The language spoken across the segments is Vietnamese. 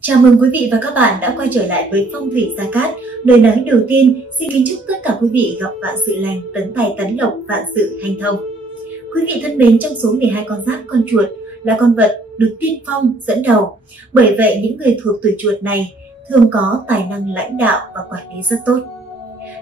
Chào mừng quý vị và các bạn đã quay trở lại với Phong thủy Gia Cát. Lời nói đầu tiên xin kính chúc tất cả quý vị gặp vạn sự lành, tấn tài tấn lộc, vạn sự hành thông. Quý vị thân mến, trong số 12 con giáp con chuột là con vật được tiên phong dẫn đầu. Bởi vậy những người thuộc tuổi chuột này thường có tài năng lãnh đạo và quản lý rất tốt.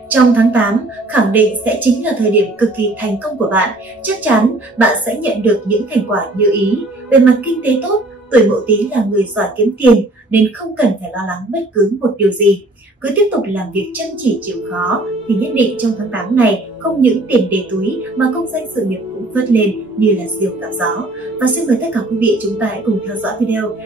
Trong tháng 8, khẳng định sẽ chính là thời điểm cực kỳ thành công của bạn. Chắc chắn bạn sẽ nhận được những thành quả như ý. Về mặt kinh tế tốt, tuổi mậu tí là người giỏi kiếm tiền nên không cần phải lo lắng bất cứ một điều gì. Cứ tiếp tục làm việc chăm chỉ chịu khó thì nhất định trong tháng 8 này không những tiền đề túi mà công danh sự nghiệp cũng vớt lên như là diều gặp gió. Và xin mời tất cả quý vị chúng ta hãy cùng theo dõi video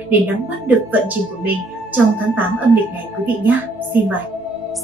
để nắm bắt được vận trình của mình trong tháng 8 âm lịch này quý vị nhé. Xin mời.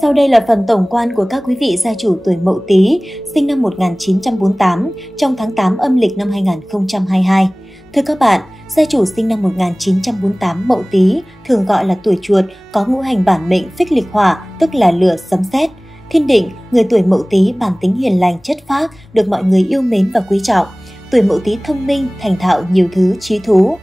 Sau đây là phần tổng quan của các quý vị gia chủ tuổi Mậu Tý, sinh năm 1948 trong tháng 8 âm lịch năm 2022. Thưa các bạn, gia chủ sinh năm 1948 Mậu Tý, thường gọi là tuổi chuột, có ngũ hành bản mệnh phích lịch hỏa, tức là lửa sấm sét. Thiên định, người tuổi Mậu Tý bản tính hiền lành chất phác, được mọi người yêu mến và quý trọng. Tuổi Mậu Tý thông minh, thành thạo nhiều thứ, trí thú.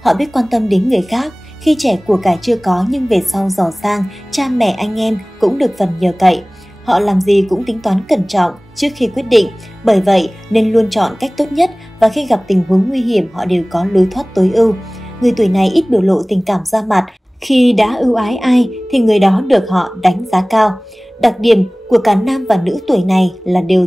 Họ biết quan tâm đến người khác, khi trẻ của cải chưa có nhưng về sau giàu sang, cha mẹ anh em cũng được phần nhờ cậy. Họ làm gì cũng tính toán cẩn trọng trước khi quyết định, bởi vậy nên luôn chọn cách tốt nhất và khi gặp tình huống nguy hiểm họ đều có lối thoát tối ưu. Người tuổi này ít biểu lộ tình cảm ra mặt, khi đã ưu ái ai thì người đó được họ đánh giá cao. Đặc điểm của cả nam và nữ tuổi này là đều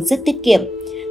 rất tiết kiệm,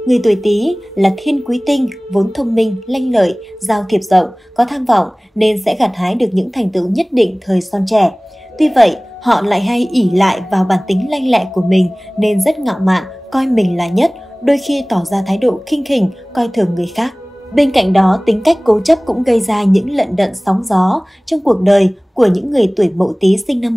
Người tuổi Tý là thiên quý tinh, vốn thông minh, lanh lợi, giao thiệp rộng, có tham vọng nên sẽ gặt hái được những thành tựu nhất định thời son trẻ. Tuy vậy, họ lại hay ỉ lại vào bản tính lanh lẹ của mình nên rất ngạo mạn, coi mình là nhất, đôi khi tỏ ra thái độ khinh khỉnh, coi thường người khác. Bên cạnh đó, tính cách cố chấp cũng gây ra những lận đận sóng gió trong cuộc đời của những người tuổi Mậu Tý sinh năm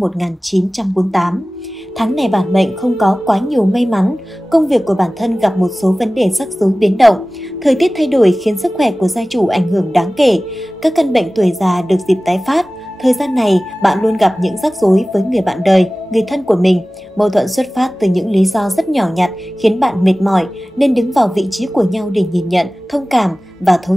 1948. Tháng này bản mệnh không có quá nhiều may mắn, công việc của bản thân gặp một số vấn đề rắc rối biến động. Thời tiết thay đổi khiến sức khỏe của gia chủ ảnh hưởng đáng kể. Các căn bệnh tuổi già được dịp tái phát. Thời gian này, bạn luôn gặp những rắc rối với người bạn đời, người thân của mình. Mâu thuẫn xuất phát từ những lý do rất nhỏ nhặt khiến bạn mệt mỏi nên đứng vào vị trí của nhau để nhìn nhận, thông cảm và thấu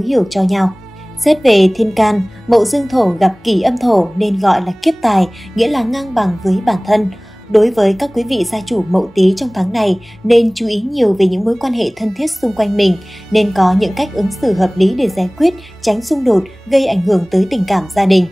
hiểu cho nhau. Xét về thiên can, mậu dương thổ gặp kỷ âm thổ nên gọi là kiếp tài, nghĩa là ngang bằng với bản thân. Đối với các quý vị gia chủ mậu tý trong tháng này nên chú ý nhiều về những mối quan hệ thân thiết xung quanh mình, nên có những cách ứng xử hợp lý để giải quyết, tránh xung đột, gây ảnh hưởng tới tình cảm gia đình.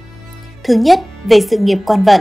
Thứ nhất, về sự nghiệp quan vận.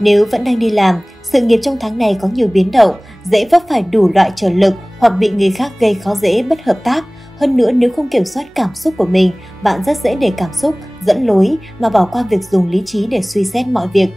Nếu vẫn đang đi làm, sự nghiệp trong tháng này có nhiều biến động, dễ vấp phải đủ loại trở lực hoặc bị người khác gây khó dễ bất hợp tác, hơn nữa nếu không kiểm soát cảm xúc của mình, bạn rất dễ để cảm xúc dẫn lối mà bỏ qua việc dùng lý trí để suy xét mọi việc.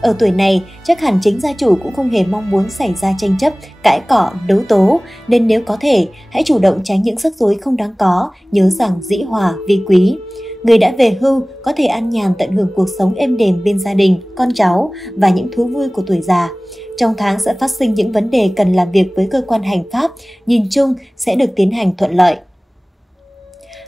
Ở tuổi này, chắc hẳn chính gia chủ cũng không hề mong muốn xảy ra tranh chấp, cãi cọ, đấu tố, nên nếu có thể, hãy chủ động tránh những rắc rối không đáng có, nhớ rằng dĩ hòa vi quý. Người đã về hưu có thể an nhàn tận hưởng cuộc sống êm đềm bên gia đình, con cháu và những thú vui của tuổi già. Trong tháng sẽ phát sinh những vấn đề cần làm việc với cơ quan hành pháp, nhìn chung sẽ được tiến hành thuận lợi.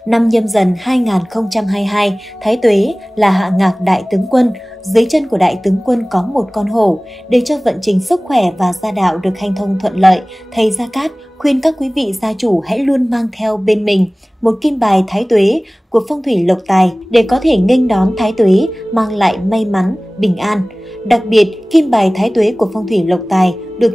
Năm nhâm dần 2022, Thái Tuế là hạ ngạc đại tướng quân, dưới chân của đại tướng quân có một con hổ. Để cho vận trình sức khỏe và gia đạo được hành thông thuận lợi, thầy Gia Cát khuyên các quý vị gia chủ hãy luôn mang theo bên mình một kim bài thái tuế của phong thủy lộc tài để có thể nghênh đón thái tuế mang lại may mắn, bình an. Đặc biệt, kim bài thái tuế của phong thủy lộc tài được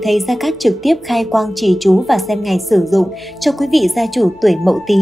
thầy Gia Cát trực tiếp khai quang trì chú và xem ngày sử dụng cho quý vị gia chủ tuổi mậu tý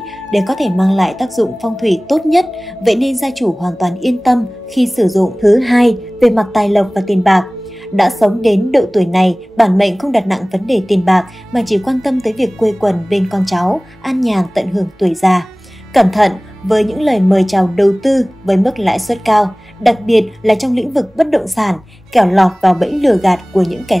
để có thể mang lại tác dụng phong thủy tốt nhất. Vậy nên gia chủ hoàn toàn yên tâm khi sử dụng. Thứ hai, về mặt tài lộc và tiền bạc, đã sống đến độ tuổi này, bản mệnh không đặt nặng vấn đề tiền bạc mà chỉ quan tâm tới việc quê quần bên con cháu, an nhàn tận hưởng tuổi già. Cẩn thận với những lời mời chào đầu tư với mức lãi suất cao, đặc biệt là trong lĩnh vực bất động sản, kẻo lọt vào bẫy lừa gạt của những kẻ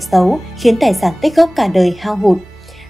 xấu khiến tài sản tích góp cả đời hao hụt.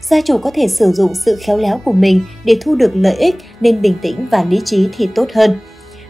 Gia chủ có thể sử dụng sự khéo léo của mình để thu được lợi ích nên bình tĩnh và lý trí thì tốt hơn.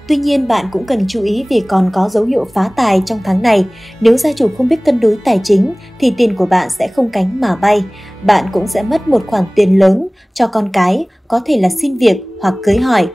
Tuy nhiên bạn cũng cần chú ý vì còn có dấu hiệu phá tài trong tháng này. Nếu gia chủ không biết cân đối tài chính thì tiền của bạn sẽ không cánh mà bay. Bạn cũng sẽ mất một khoản tiền lớn cho con cái, có thể là xin việc hoặc cưới hỏi.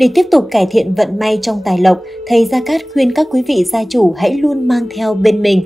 Để tiếp tục cải thiện vận may trong tài lộc, thầy Gia Cát khuyên các quý vị gia chủ hãy luôn mang theo bên mình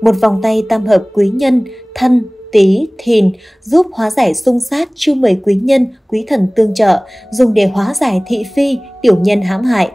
một vòng tay tam hợp quý nhân, thân, Tý, Thìn giúp hóa giải xung sát, chư mời quý nhân, quý thần tương trợ, dùng để hóa giải thị phi, tiểu nhân hãm hại.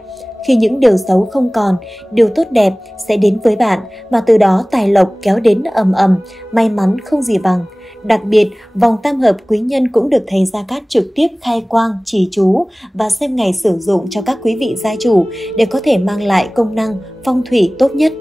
Khi những điều xấu không còn, điều tốt đẹp sẽ đến với bạn và từ đó tài lộc kéo đến ầm ầm, may mắn không gì bằng. Đặc biệt, vòng tam hợp quý nhân cũng được thầy Gia Cát trực tiếp khai quang, chỉ chú và xem ngày sử dụng cho các quý vị gia chủ để có thể mang lại công năng phong thủy tốt nhất.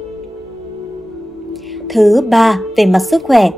Thứ ba, về mặt sức khỏe.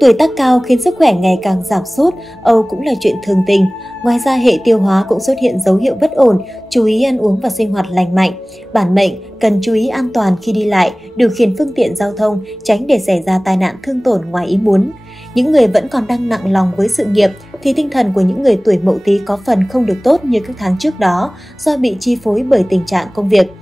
Tuổi tác cao khiến sức khỏe ngày càng giảm sút, Âu cũng là chuyện thường tình. Ngoài ra hệ tiêu hóa cũng xuất hiện dấu hiệu bất ổn, chú ý ăn uống và sinh hoạt lành mạnh. Bản mệnh cần chú ý an toàn khi đi lại, điều khiển phương tiện giao thông, tránh để xảy ra tai nạn thương tổn ngoài ý muốn. Những người vẫn còn đang nặng lòng với sự nghiệp thì tinh thần của những người tuổi mậu tý có phần không được tốt như các tháng trước đó do bị chi phối bởi tình trạng công việc.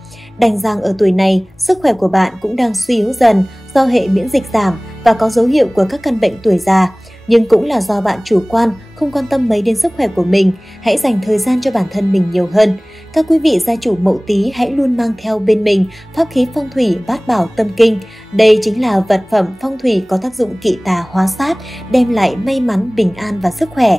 Đành rằng ở tuổi này, sức khỏe của bạn cũng đang suy yếu dần do hệ miễn dịch giảm và có dấu hiệu của các căn bệnh tuổi già, nhưng cũng là do bạn chủ quan, không quan tâm mấy đến sức khỏe của mình. Hãy dành thời gian cho bản thân mình nhiều hơn. Các quý vị gia chủ mậu tí hãy luôn mang theo bên mình pháp khí phong thủy bát bảo tâm kinh. Đây chính là vật phẩm phong thủy có tác dụng kỵ tà hóa sát, đem lại may mắn, bình an và sức khỏe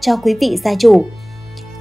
cho quý vị gia chủ.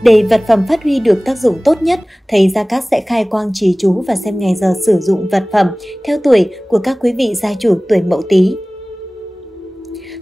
Để vật phẩm phát huy được tác dụng tốt nhất, thầy Gia Cát sẽ khai quang trì chú và xem ngày giờ sử dụng vật phẩm theo tuổi của các quý vị gia chủ tuổi mậu tý.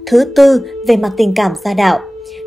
Thứ tư, về mặt tình cảm gia đạo.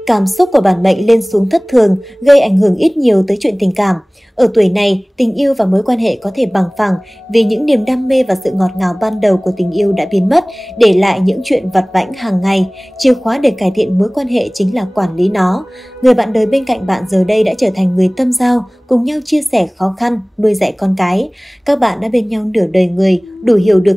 Cảm xúc của bản mệnh lên xuống thất thường, gây ảnh hưởng ít nhiều tới chuyện tình cảm. Ở tuổi này, tình yêu và mối quan hệ có thể bằng phẳng vì những niềm đam mê và sự ngọt ngào ban đầu của tình yêu đã biến mất, để lại những chuyện vặt vãnh hàng ngày. Chìa khóa để cải thiện mối quan hệ chính là quản lý nó. Người bạn đời bên cạnh bạn giờ đây đã trở thành người tâm giao, cùng nhau chia sẻ khó khăn, nuôi dạy con cái. Các bạn đã bên nhau nửa đời người, đủ hiểu được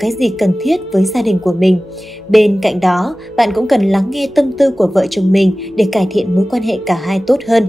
cái gì cần thiết với gia đình của mình. Bên cạnh đó, bạn cũng cần lắng nghe tâm tư của vợ chồng mình để cải thiện mối quan hệ cả hai tốt hơn.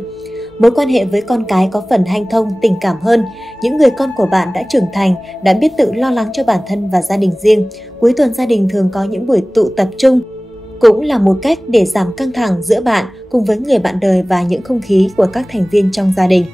Mối quan hệ với con cái có phần hanh thông, tình cảm hơn. Những người con của bạn đã trưởng thành, đã biết tự lo lắng cho bản thân và gia đình riêng. Cuối tuần gia đình thường có những buổi tụ tập chung, cũng là một cách để giảm căng thẳng giữa bạn cùng với người bạn đời và những không khí của các thành viên trong gia đình.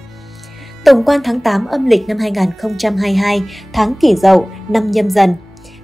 Tổng quan tháng 8 âm lịch năm 2022, tháng kỷ dậu, năm nhâm dần.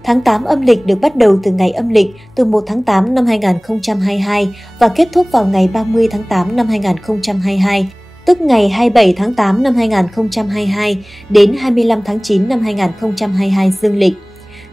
Tháng 8 âm lịch được bắt đầu từ ngày âm lịch từ 1 tháng 8 năm 2022 và kết thúc vào ngày 30 tháng 8 năm 2022, tức ngày 27 tháng 8 năm 2022 đến 25 tháng 9 năm 2022 dương lịch.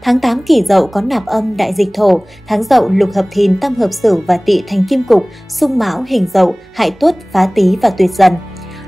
Tháng 8 kỷ dậu có nạp âm đại dịch thổ, tháng dậu lục hợp thìn tam hợp sửu và tỵ thành kim cục, sung mão hình dậu, hại tuất, phá tý và tuyệt dần.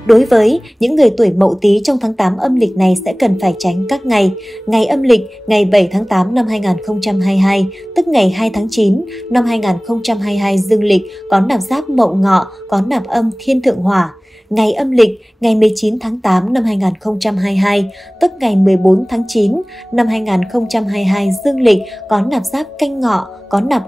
Đối với những người tuổi mậu tí trong tháng 8 âm lịch này sẽ cần phải tránh các ngày. Ngày âm lịch ngày 7 tháng 8 năm 2022, tức ngày 2 tháng 9 năm 2022 dương lịch có nạp giáp mậu ngọ, có nạp âm thiên thượng hỏa ngày âm lịch ngày 19 tháng 8 năm 2022, tức ngày 14 tháng 9 năm 2022 dương lịch có nạp giáp canh ngọ, có nạp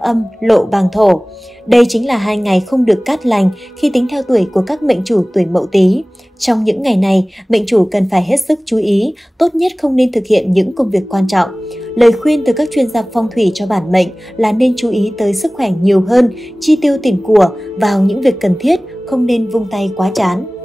âm lộ bàng thổ. Đây chính là hai ngày không được cát lành khi tính theo tuổi của các mệnh chủ tuổi mậu tý. Trong những ngày này, mệnh chủ cần phải hết sức chú ý, tốt nhất không nên thực hiện những công việc quan trọng. Lời khuyên từ các chuyên gia phong thủy cho bản mệnh là nên chú ý tới sức khỏe nhiều hơn, chi tiêu tiền của vào những việc cần thiết, không nên vung tay quá chán.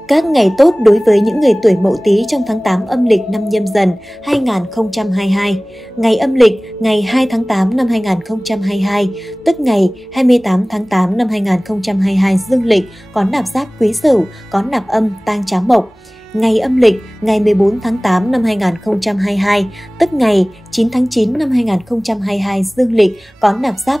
Các ngày tốt đối với những người tuổi mậu tý trong tháng 8 âm lịch năm nhâm dần 2022. Ngày âm lịch ngày 2 tháng 8 năm 2022, tức ngày 28 tháng 8 năm 2022 dương lịch có nạp giáp quý sửu, có nạp âm tang tráng mộc ngày âm lịch ngày 14 tháng 8 năm 2022, tức ngày 9 tháng 9 năm 2022 dương lịch có nạp giáp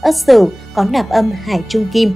ất sửu, có nạp âm hải trung kim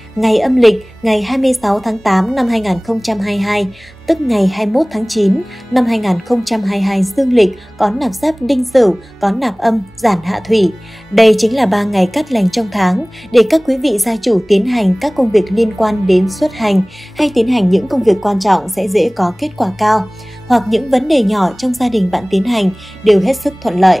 ngày âm lịch ngày 26 tháng 8 năm 2022, tức ngày 21 tháng 9 năm 2022 dương lịch có nạp giáp đinh sửu, có nạp âm giản hạ thủy. Đây chính là 3 ngày cắt lành trong tháng để các quý vị gia chủ tiến hành các công việc liên quan đến xuất hành hay tiến hành những công việc quan trọng sẽ dễ có kết quả cao hoặc những vấn đề nhỏ trong gia đình bạn tiến hành đều hết sức thuận lợi.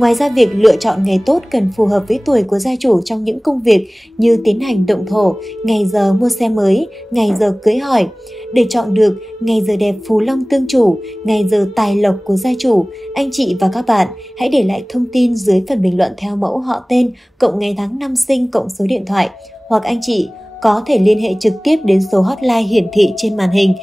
Ngoài ra việc lựa chọn ngày tốt cần phù hợp với tuổi của gia chủ trong những công việc như tiến hành động thổ, ngày giờ mua xe mới, ngày giờ cưới hỏi. Để chọn được ngày giờ đẹp phù long tương chủ, ngày giờ tài lộc của gia chủ, anh chị và các bạn hãy để lại thông tin dưới phần bình luận theo mẫu họ tên, cộng ngày tháng năm sinh, cộng số điện thoại hoặc anh chị có thể liên hệ trực tiếp đến số hotline hiển thị trên màn hình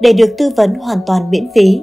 để được tư vấn hoàn toàn miễn phí.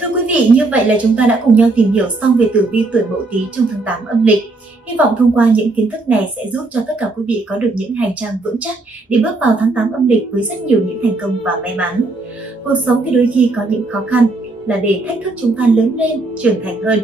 Thưa quý vị, như vậy là chúng ta đã cùng nhau tìm hiểu xong về tử vi tuổi Mậu Tý trong tháng 8 âm lịch. Hy vọng thông qua những kiến thức này sẽ giúp cho tất cả quý vị có được những hành trang vững chắc để bước vào tháng 8 âm lịch với rất nhiều những thành công và may mắn. Cuộc sống thì đôi khi có những khó khăn là để thách thức chúng ta lớn lên, trưởng thành hơn.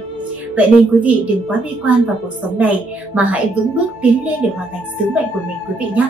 Vậy nên quý vị đừng quá bi quan vào cuộc sống này, mà hãy vững bước tiến lên để hoàn thành sứ mệnh của mình quý vị nhé.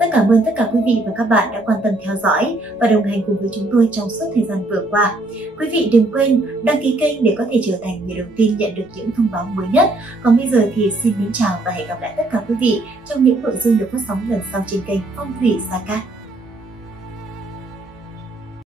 Rất cảm ơn tất cả quý vị và các bạn đã quan tâm theo dõi và đồng hành cùng với chúng tôi trong suốt thời gian vừa qua. Quý vị đừng quên đăng ký kênh để có thể trở thành người đầu tiên nhận được những thông báo mới nhất. Còn bây giờ thì xin kính chào và hẹn gặp lại tất cả quý vị trong những nội dung được phát sóng lần sau trên kênh Phong thủy Sa Cát.